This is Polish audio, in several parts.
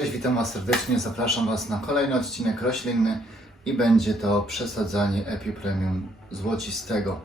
Cześć, witam Was serdecznie. Zapraszam Was na kolejny odcinek roślinny i będzie to przesadzanie Epi Premium złocistego.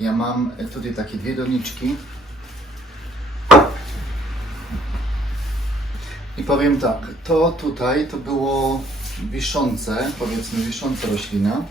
Ja mam tutaj takie dwie doniczki. I powiem tak, to tutaj to było wiszące, powiedzmy wisząca roślina.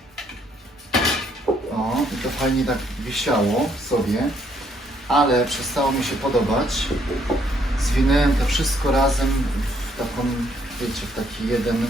O, i to fajnie tak wisiało sobie, ale przestało mi się podobać. Zwinęłem to wszystko razem w taką, wiecie, w taki jeden,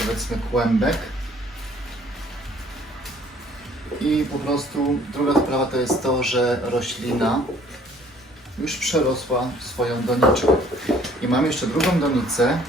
powiedzmy, kłębek. I po prostu druga sprawa to jest to, że roślina już przerosła swoją doniczkę. I mam jeszcze drugą donicę,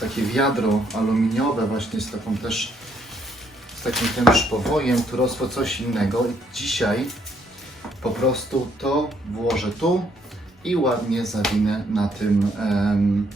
takie wiadro aluminiowe właśnie z taką też, z takim też powojem, tu rosło coś innego. I dzisiaj po prostu to włożę tu i ładnie zawinę na tym em,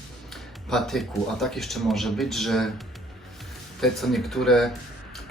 patyku. A tak jeszcze może być, że te co niektóre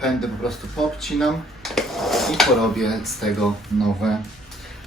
pędy po prostu poobcinam i porobię z tego nowe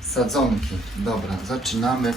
sadzonki. Dobra, zaczynamy.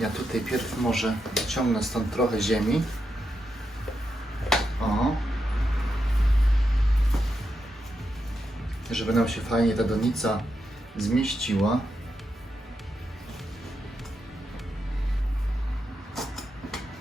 Ja tutaj pierw może wyciągnę stąd trochę ziemi. O. Żeby nam się fajnie ta donica zmieściła.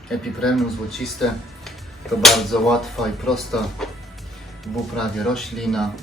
Epipremium złociste to bardzo łatwa i prosta w uprawie roślina.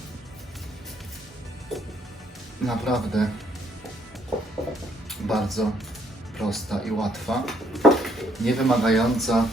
Naprawdę bardzo prosta i łatwa. Nie wymagająca.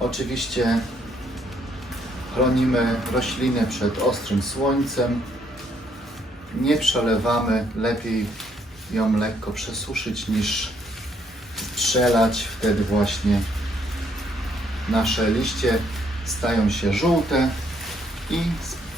Oczywiście chronimy roślinę przed ostrym słońcem. Nie przelewamy. Lepiej ją lekko przesuszyć niż strzelać. Wtedy właśnie nasze liście stają się żółte i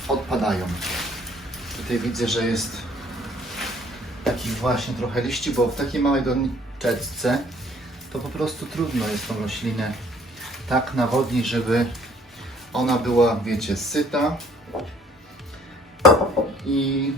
odpadają. Tutaj widzę, że jest takich właśnie trochę liści, bo w takiej małej doniczce to po prostu trudno jest tą roślinę tak nawodnić, żeby ona była, wiecie, syta i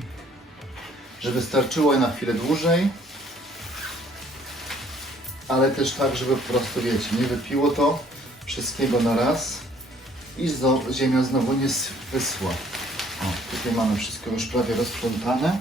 żeby starczyło na chwilę dłużej, ale też tak, żeby po prostu, wiecie, nie wypiło to wszystkiego na raz i ziemia znowu nie wyschła. O, tutaj mamy wszystko już prawie rozplątane.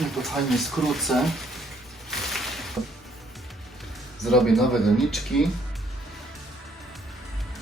I tu fajnie skrócę. Zrobię nowe doniczki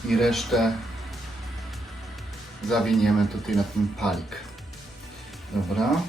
i resztę zawiniemy tutaj na ten palik. Dobra.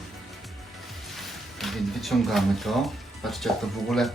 Więc wyciągamy to. Patrzcie jak to w ogóle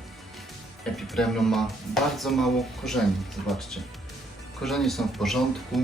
Epipremium ma bardzo mało korzeni. Zobaczcie. Korzenie są w porządku.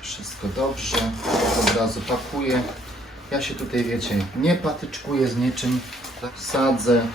Wszystko dobrze. Od razu pakuję. Ja się tutaj, wiecie, nie patyczkuję z niczym. Sadzę.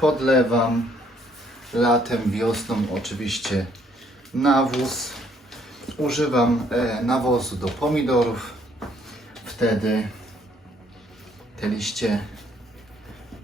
Podlewam. Latem, wiosną oczywiście nawóz. Używam e, nawozu do pomidorów. Wtedy te liście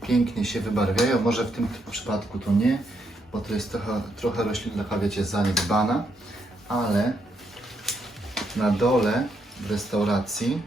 pięknie się wybarwiają. Może w tym przypadku to nie, bo to jest trochę, trochę roślina taka, wiecie, zaniedbana, ale na dole w restauracji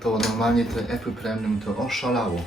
to normalnie te Apple Premium to oszalało.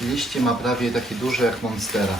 Liście ma prawie takie duże jak Monstera.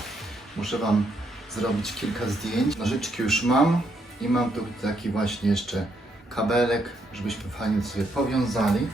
Muszę Wam zrobić kilka zdjęć. Nożyczki już mam i mam tu taki właśnie jeszcze kabelek, żebyśmy fajnie sobie powiązali.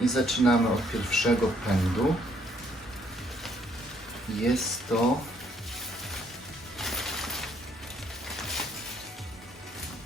I zaczynamy od pierwszego pędu. Jest to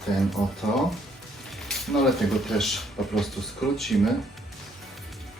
ten oto. No ale tego też po prostu skrócimy.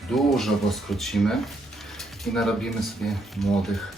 Dużo go skrócimy i narobimy sobie młodych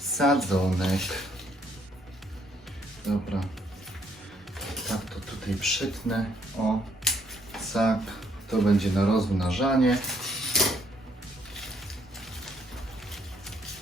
sadzonek. Dobra. Tak to tutaj przytnę. O, tak. To będzie na rozmnażanie.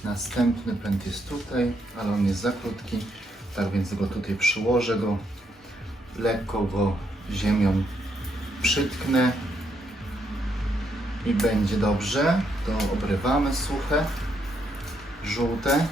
Następny pęd jest tutaj, ale on jest za krótki, tak więc go tutaj przyłożę go. Lekko go ziemią przytknę i będzie dobrze. To obrywamy suche, żółte.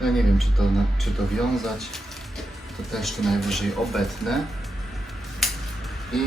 Ja nie wiem, czy to, czy to wiązać. To też to najwyżej obetnę. I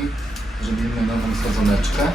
zrobimy nową sadzoneczkę.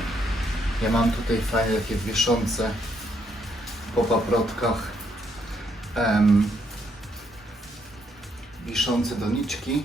Ja mam tutaj fajne takie wiszące po paprotkach em, wiszące doniczki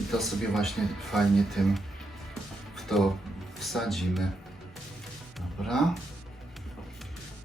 i to sobie właśnie fajnie tym w to wsadzimy. Dobra.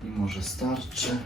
I może starczy.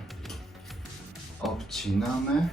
Obcinamy.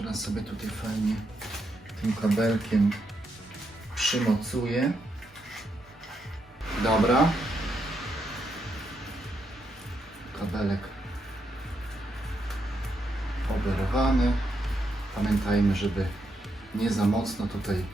Teraz sobie tutaj fajnie tym kabelkiem przymocuję. Dobra. Kabelek oberwany. Pamiętajmy, żeby nie za mocno tutaj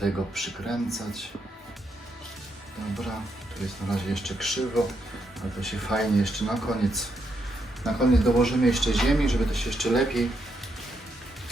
tego przykręcać. Dobra, tu jest na razie jeszcze krzywo, ale to się fajnie jeszcze na koniec. Na koniec dołożymy jeszcze ziemi, żeby to się jeszcze lepiej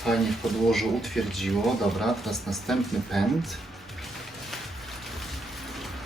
fajnie w podłożu utwierdziło. Dobra, teraz następny pęd.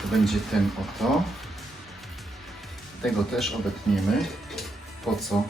To będzie ten oto. Tego też obetniemy. Po co?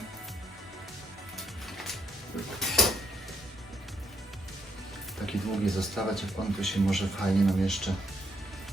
Taki długi zostawiać, jak on tu się może fajnie nam jeszcze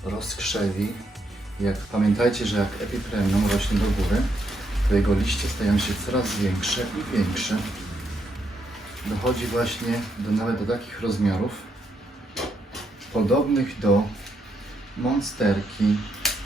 rozkrzewi. Jak pamiętajcie, że jak epipremnum rośnie do góry, to jego liście stają się coraz większe i większe. Dochodzi właśnie do nawet do takich rozmiarów podobnych do monsterki.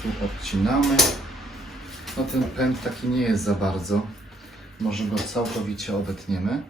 Tu odcinamy. No ten pęd taki nie jest za bardzo. Może go całkowicie obetniemy.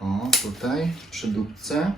O, tutaj przy dupce.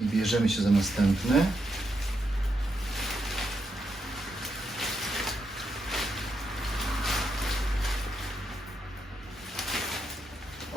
I bierzemy się za następny.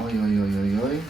Oj, oj, oj, oj, oj.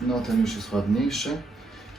No ten już jest ładniejszy,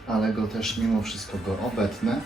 ale go też mimo wszystko go obetnę.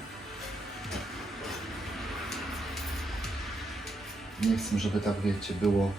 Nie chcę, żeby tak wiecie, było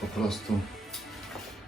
po prostu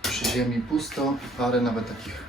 przy ziemi pusto. Parę nawet takich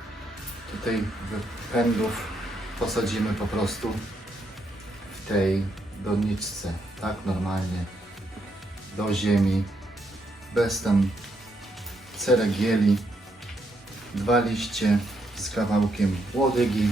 tutaj pędów posadzimy po prostu w tej doniczce. Tak normalnie do ziemi, bez tam ceregieli, dwa liście z kawałkiem łodygi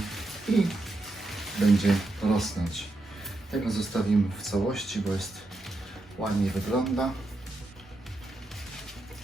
i będzie rosnąć. Tego zostawimy w całości, bo jest ładnie wygląda.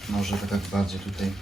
Może tak bardziej tutaj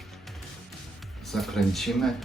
zakręcimy,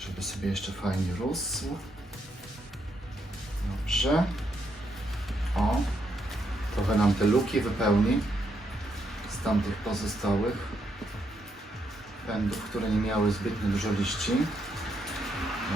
żeby sobie jeszcze fajnie rósł. Dobrze. O, Trochę nam te luki wypełni z tamtych pozostałych pędów, które nie miały zbytnio dużo liści.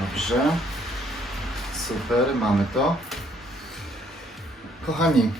Dobrze. Super, mamy to. Kochani,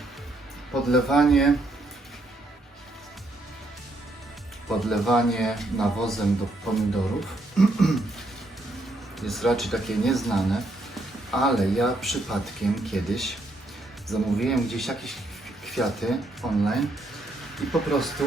podlewanie podlewanie nawozem do pomidorów jest raczej takie nieznane, ale ja przypadkiem kiedyś zamówiłem gdzieś jakieś kwiaty online i po prostu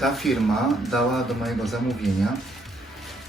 ta firma dała do mojego zamówienia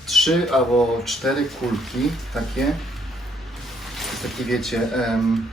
trzy albo cztery kulki takie, to jest taki wiecie, em,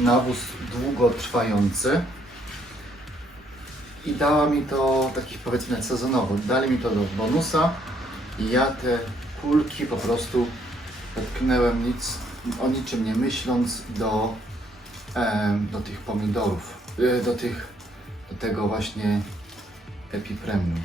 nawóz długotrwający. I dała mi to takich powiedzmy sezonowo, dali mi to do bonusa i ja te kulki po prostu dotknęłem nic, o niczym nie myśląc do, do tych pomidorów, y, do tych, do tego właśnie epipremium.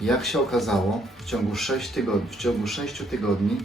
Jak się okazało, w ciągu 6 tygodni, w ciągu 6 tygodni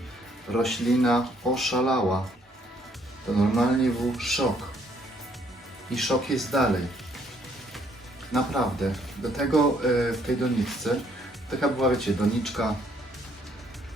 roślina oszalała. To normalnie był szok. I szok jest dalej. Naprawdę. Do tego y, w tej doniczce, taka była, wiecie, doniczka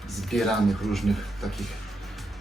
zbieranych różnych takich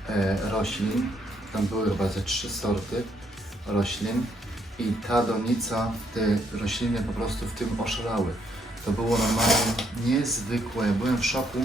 e, roślin. Tam były chyba ze trzy sorty roślin i ta donica, te rośliny po prostu w tym oszalały. To było normalnie niezwykłe. Ja byłem w szoku.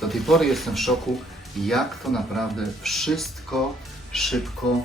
Do tej pory jestem w szoku, jak to naprawdę wszystko szybko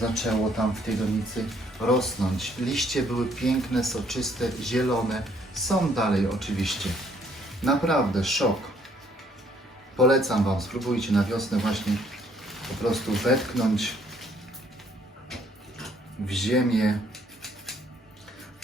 zaczęło tam w tej donicy rosnąć. Liście były piękne, soczyste, zielone. Są dalej oczywiście. Naprawdę szok. Polecam Wam, spróbujcie na wiosnę właśnie po prostu wetknąć w ziemię.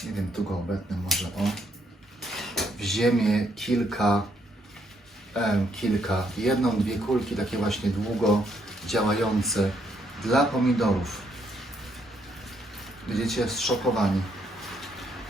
Nie wiem, tu go obetnę może o. w ziemię kilka, kilka, jedną, dwie kulki takie właśnie długo działające dla pomidorów. Będziecie zszokowani.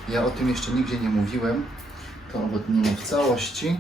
Ja o tym jeszcze nigdzie nie mówiłem. To obetniemy w całości.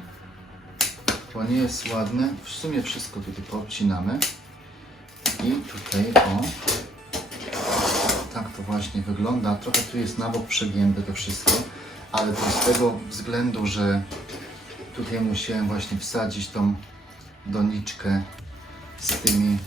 To nie jest ładne. W sumie wszystko tutaj poobcinamy. I tutaj o. Tak to właśnie wygląda. Trochę tu jest na bok przegięte to wszystko. Ale to z tego względu, że tutaj musiałem właśnie wsadzić tą doniczkę z tymi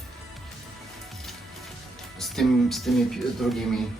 z, tym, z tymi drugimi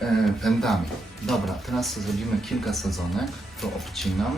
e, pędami. Dobra, teraz zrobimy kilka sadzonek. To obcinam,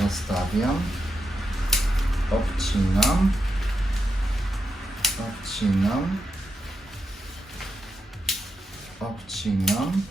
zostawiam, obcinam, obcinam, obcinam.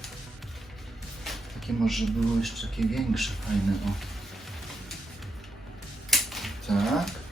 Takie może było jeszcze takie większe, fajne, o. Tak.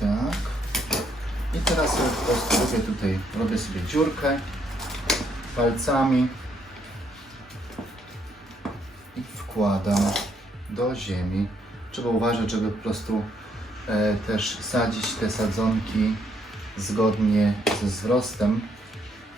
Tak. I teraz po prostu robię tutaj, robię sobie dziurkę palcami i wkładam do ziemi. Trzeba uważać, żeby po prostu e, też sadzić te sadzonki zgodnie ze wzrostem.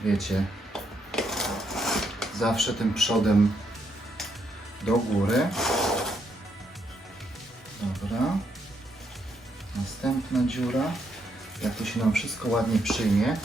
Wiecie, zawsze tym przodem do góry. Dobra. Następna dziura. Jak to się nam wszystko ładnie przyjmie,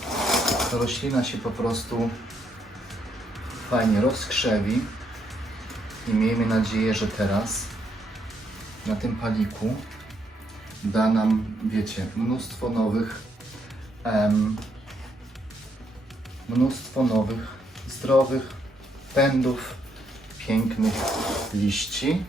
to roślina się po prostu fajnie rozkrzewi. I miejmy nadzieję, że teraz na tym paliku da nam, wiecie, mnóstwo nowych, em, mnóstwo nowych, zdrowych pędów, pięknych liści.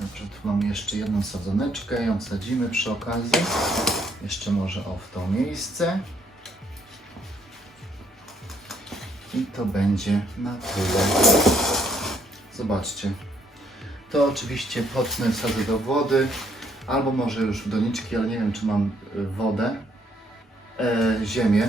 Dobrze, tu mamy jeszcze jedną sadzoneczkę, ją sadzimy przy okazji. Jeszcze może o w to miejsce. I to będzie na tyle. Zobaczcie. To oczywiście potnę wsadzę do wody, albo może już w doniczki, ale nie wiem czy mam y, wodę, e, ziemię,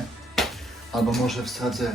albo może wsadzę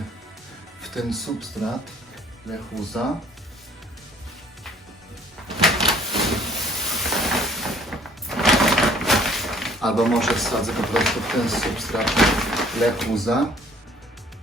w ten substrat lechuza. Albo może wsadzę po prostu w ten substrat lechuza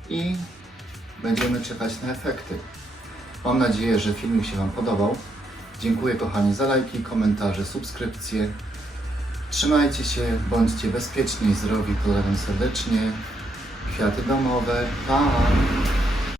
i będziemy czekać na efekty. Mam nadzieję, że filmik się Wam podobał. Dziękuję kochani za lajki, komentarze, subskrypcje. Trzymajcie się, bądźcie bezpieczni i zdrowi. Pozdrawiam serdecznie. Kwiaty domowe. Pa!